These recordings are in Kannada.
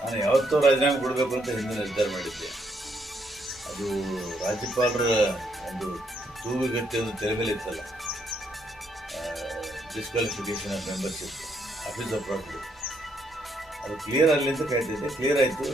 ನಾನು ಯಾವತ್ತೂ ರಾಜೀನಾಮೆ ಕೊಡಬೇಕು ಅಂತ ಹಿಂದೆ ನಿರ್ಧಾರ ಮಾಡಿದ್ದೆ. ಅದು ರಾಜ್ಯಪಾಲರ ಒಂದು ತೂಗುಗಟ್ಟಿ ಒಂದು ತೆರೆ ಮೇಲೆ ಇತ್ತಲ್ಲ disqualification of membership office of property ಅದು ಕ್ಲಿಯರ್ ಆಗಲಿ ಅಂತ ಕಾಯ್ತಿದ್ದೆ ಕ್ಲಿಯರ್ ಆಯಿತು.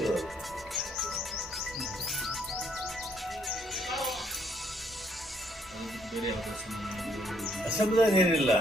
ಅಸಮಾಧಾನ ಏನಿಲ್ಲ.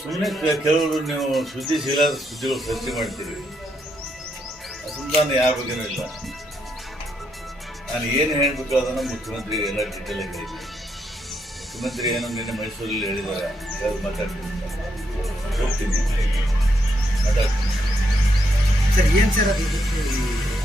ಸುಮ್ಮನೆ ಕೆಲವರು ನೀವು ಸುದ್ದಿ ಸಿಗಲಾರ ಸುದ್ದಿಗಳು ಸೃಷ್ಟಿ ಮಾಡ್ತೀರಿ. ಅಸಂಧಾನ ಯಾರ ಬಗ್ಗೆನೂ ಇಲ್ಲ. ನಾನು ಏನು ಹೇಳಬೇಕು ಅದನ್ನು ಮುಖ್ಯಮಂತ್ರಿ ಎಲ್ಲ ಡೀಟೇಲ್ ಆಗಿ ಹೇಳಿದ್ದೀನಿ ಮುಖ್ಯಮಂತ್ರಿ ಏನೋ ನಿನ್ನೆ ಮೈಸೂರಲ್ಲಿ ಹೇಳಿದ್ದಾರೆ. ಯಾರು ಮಾತಾಡ್ತೀನಿ ಹೋಗ್ತೀನಿ. ಮಾತಾಡ್ತೀನಿ. ಸರ್ ಏನು ಸರ್ ಅದು?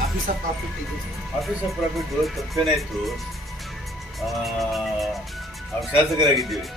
ಆಫೀಸ್ ಆಫ್ ಪ್ರಾಫಿಟ್ ಇದೆ ಆಫೀಸ್ ಆಫ್ ಪ್ರಾಫಿಟ್ ತಪ್ಪೇನಾಯಿತು ನಾವು ಶಾಸಕರಾಗಿದ್ದೀವಿ.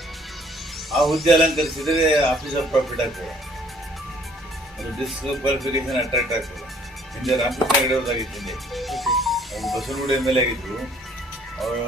ಆ ಹುದ್ದೆ ಅಲಂಕರಿಸಿದರೆ ಆಫೀಸ್ ಆಫ್ ಪ್ರಾಫಿಟ್ ಆಗ್ತದೆ. ಅದು ಡಿಸ್ಕ್ವಾಲಿಫಿಕೇಶನ್ ಅಟ್ರಾಕ್ಟ್ ಆಗ್ತದೆ. ಹಿಂದೆ ರಾಮಕೃಷ್ಣ ಹೆಗಡೆ ಅವ್ರದ್ದಾಗಿತ್ತು ಹಿಂದೆ ಅವರು ಬಸವನಗುಡಿ ಎಂ ಎಲ್ ಎ ಆಗಿದ್ದರು ಅವರು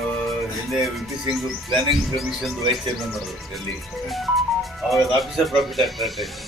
ಹಿಂದೆ V P Singh planning commission vice chairman ಮಾಡಿದ್ರು ಡೆಲ್ಲಿ ಅವಾಗ ಆಫೀಸ್ ಆಫ್ ಪ್ರಾಫಿಟ್ ಅಟ್ರಾಕ್ಟ್ ಆಯಿತು.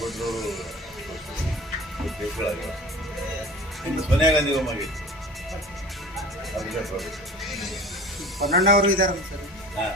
ಕೊಟ್ಟರು ಕೇಸ್ಗಳಾಗಿವೆ ಇನ್ನು ಸೋನಿಯಾ ಗಾಂಧಿ ಆಗಿತ್ತು. ಆಫೀಸ್ ಆಫ್ ಪ್ರಾಫಿಟ್ ಪನ್ನಣ್ಣವರು ಇದ್ದಾರೆ ಸರ್. ಹಾಂ.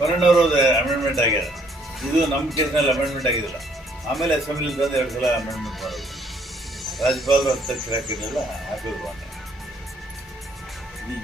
ಕೊರಣ್ಣವರು ಅಮೆಂಡ್ಮೆಂಟ್ ಆಗ್ಯಾರ ಇದು ನಮ್ಮ ಕೇಸ್ನಲ್ಲಿ ಅಮೆಂಡ್ಮೆಂಟ್ ಆಗಿದಿಲ್ಲ. ಆಮೇಲೆ ಅಸೆಂಬ್ಲಿ ಎರಡು ಸಲ ಅಮೆಂಡ್ಮೆಂಟ್ ಮಾಡೋದು ರಾಜ್ಯಪಾಲರು ಹಸ್ತಕ್ಷರ ಹಾಕಿರಲಿಲ್ಲ ಹಾಕಿದ್ರು ಅಂತ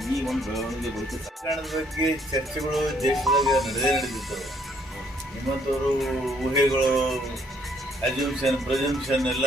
ಈ- ಒಂದು ಬೆಳವಣಿಗೆ ಬರುತ್ತೆ ಸರ್ಕಾರದ ಬಗ್ಗೆ ಚರ್ಚೆಗಳು ದೇಶದಾಗ ನಡೆದೇ ನಡೆದಿರ್ತವೆ ನಿಮ್ಮಂಥವರು ಊಹೆಗಳು ಅಜ್ಯೂಮ್ಷನ್ ಪ್ರಜಂಪ್ಷನ್ ಎಲ್ಲ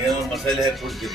ಏನೋ ಮಸಾಲೆ ಹಾಕಿ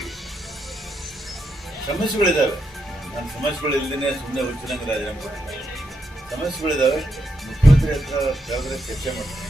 ಸಮಸ್ಯೆಗಳಿದ್ದಾವೆ ನನ್ನ ಸಮಸ್ಯೆಗಳು ಇಲ್ಲದೇ ಸುಮ್ಮನೆ ಹುಚ್ಚಿನಂಗೆ ರಾಜೀನಾಮೆ ಕೊಟ್ಟಿಲ್ಲ ಸಮಸ್ಯೆಗಳಿದ್ದಾವೆ ಮುಖ್ಯಮಂತ್ರಿ ಹತ್ರ ಯಾವ್ದಾರ ಚರ್ಚೆ ಮಾಡ್ತಾರೆ.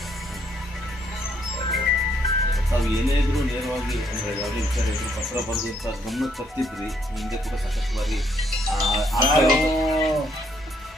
ತಾವು ಏನೇ ಇದ್ರು ನೇರವಾಗಿ ಅಂದ್ರೆ ಯಾವುದೇ ವಿಚಾರ ಇದ್ರು ಪತ್ರ ಬರೆದು ಅಂತ ಗಮನ ತರ್ತಿದ್ರಿ ಹಿಂದೆ ಕೂಡ ಸಾಕಷ್ಟು ಬಾರಿ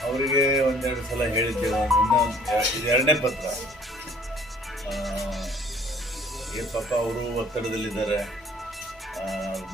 ಅವರಿಗೆ ಒಂದೆರಡು ಸಲ ಹೇಳಿದ್ದೇವೆ. ಇನ್ನೊಂದು ಇದು ಎರಡನೇ ಪತ್ರ. ಏನು ಪಾಪ ಅವರು ಒತ್ತಡದಲ್ಲಿದ್ದಾರೆ.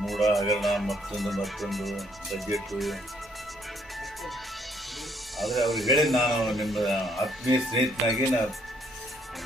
ಮೂಡ ಹಗರಣ ಮತ್ತೊಂದು ಮತ್ತೊಂದು ಬಜೆಟು ಆದರೆ ಅವ್ರಿಗೆ ಹೇಳಿ ನಾನು ನಿಮ್ಮ ಆತ್ಮೀಯ ಸ್ನೇಹಿತನಾಗಿ ನಾನು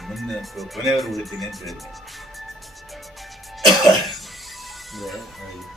ಮುಂದೆ ಕೊನೆಯವರು ಉಳಿತೀನಿ ಅಂತ ಹೇಳಿದ್ದೆ.